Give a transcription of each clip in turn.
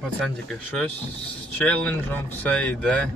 Пацантики, щось з челенджем все йде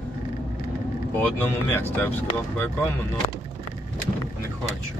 по одному місту. Я б сказав по якому, але не хочу.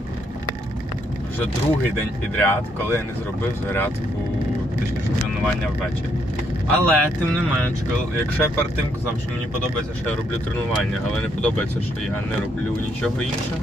Вже другий день підряд, коли я не зробив зарядку, точніше тренування ввечері. Але тим не менш, якщо я перед тим казав, що мені подобається, що я роблю тренування, але не подобається, що я не роблю нічого іншого.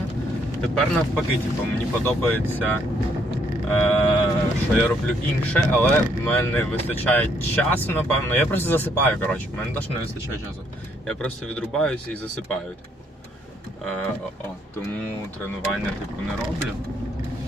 Тепер навпаки, типу, мені подобається, що я роблю інше, але в мене вистачає часу, напевно. Я просто засипаю, коротше, в мене теж не вистачає часу. Я просто відрубаюся і засипаю. Е, о, тому тренування типу не роблю.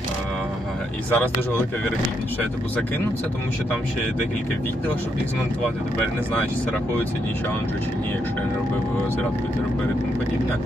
Е, і зараз дуже велика вірогідність, що я типу закину це, тому що там ще є декілька відео, щоб їх змонтувати. Тепер не знаю, чи це рахується дні челенджу чи ні, якщо я не робив е, зарядку терапії і тому подібне.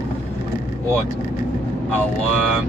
От. Але.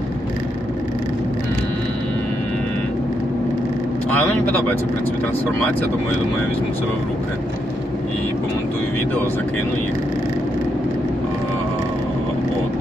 Але мені подобається, в принципі, трансформація, тому я думаю, я візьму себе в руки і помонтую відео, закину їх. От.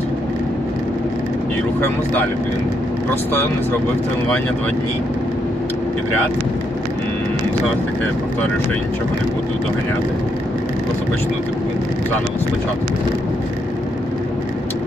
І рухаємось далі, блін. Просто не зробив тренування два дні підряд. Знову ж повторюю, що я нічого не буду доганяти. Просто почну типу заново спочатку.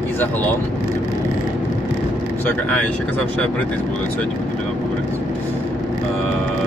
І загалом, типу, все, а, я ще казав, що я бритись буду, сьогодні. Е,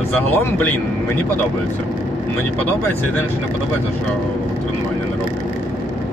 загалом, блін, мені подобається. Мені подобається, єдине, що не подобається, що тренування не роблю.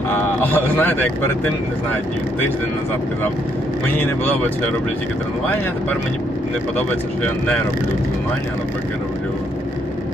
А, але знаєте, як перед тим, не знаю, тиждень назад казав, мені не подобається, що я роблю тільки тренування, тепер мені не подобається, що я не роблю тренування, а навпаки роблю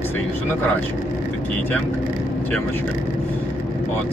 все інше. Ну коротше, такі темки, темочка. От.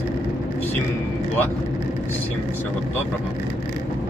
Всім благ, всім всього доброго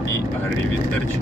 і гаррівітерчі.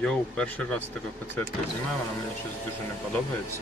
Йоу, перший раз тебе пацетку знімаю, вона мені щось дуже не подобається.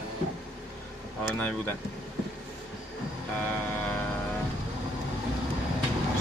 Але най буде. Е,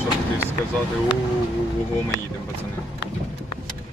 Що хотів сказати? У-у-у, ми їдемо, пацани.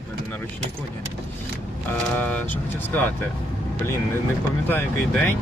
Мене на ручнику ні. Е, Що хотів сказати? Блін, не, пам'ятаю який день.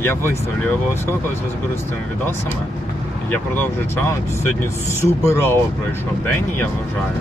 Я виставлю обов'язково, колись розберусь з цими відосами. Я продовжую челендж. Сьогодні суперово пройшов день, я вважаю.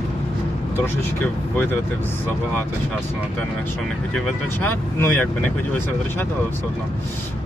Трошечки витратив забагато часу на те, на що не хотів витрачати. Ну, якби не хотілося витрачати, але все одно.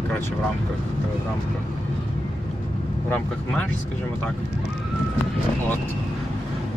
Коротше, в рамках, в рамках, в рамках меж, скажімо так. От.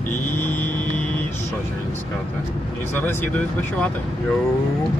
І що ще хотів сказати? І зараз їду відпочивати. Йоу.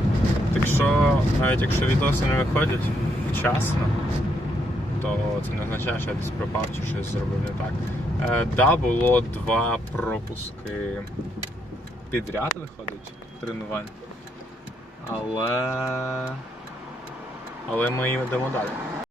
Так що, навіть якщо відоси не виходять вчасно, то це не означає, що я десь пропав чи щось зробив не так. Е, да, було два пропуски підряд виходить тренувань. Але. Але ми йдемо далі.